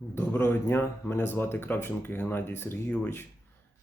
Доброго дня, мене звати Кравченко Геннадій Сергійович.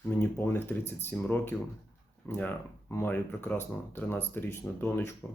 Мені повних 37 років. Я маю прекрасну 13-річну донечку.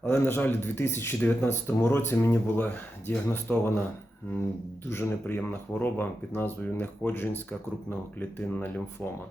Але, на жаль, у 2019 році мені була діагностована дуже неприємна хвороба під назвою Неходжинська крупноклітинна лімфома.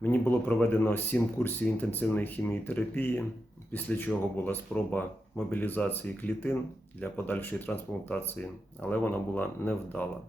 Мені було проведено 7 курсів інтенсивної хіміотерапії, після чого була спроба мобілізації клітин для подальшої трансплантації, але вона була невдала.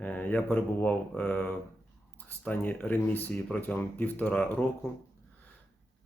Е, Я перебував е, в стані ремісії протягом півтора року,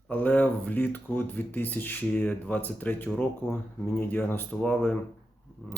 але влітку 2023 року мені діагностували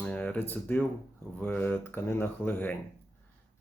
рецидив в тканинах легень.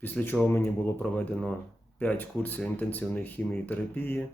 Після чого мені було проведено 5 курсів інтенсивної хіміотерапії.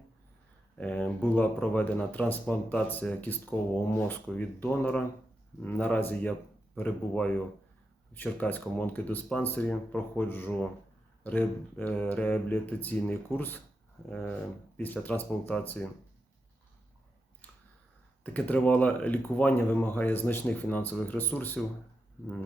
Е, Була проведена трансплантація кісткового мозку від донора. Наразі я перебуваю в Черкаському онкодиспансері, проходжу е, реабілітаційний курс е, після трансплантації. Таке тривале лікування вимагає значних фінансових ресурсів.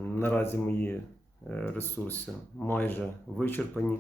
Наразі мої ресурси майже вичерпані,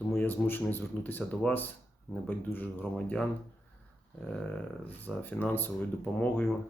тому я змушений звернутися до вас, небайдужих громадян, е, за фінансовою допомогою,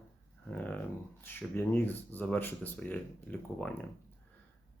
е, щоб я міг завершити своє лікування.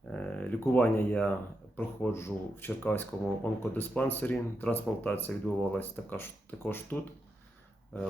Е, Лікування я проходжу в Черкаському онкодиспансері. Трансплантація відбувалася також тут,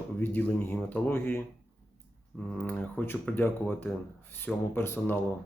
у відділенні гематології. Хочу подякувати всьому персоналу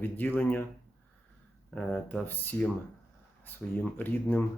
відділення та всім своїм рідним,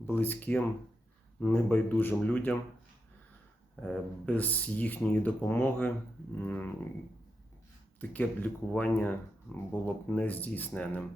близьким, небайдужим людям. Е, Без їхньої допомоги таке б лікування було б нездійсненним.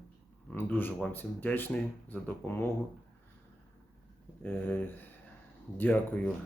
Дуже вам всім вдячний за допомогу. Е, Дякую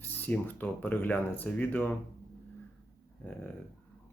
всім, хто перегляне це відео. Е,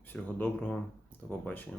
Всього доброго, до побачення.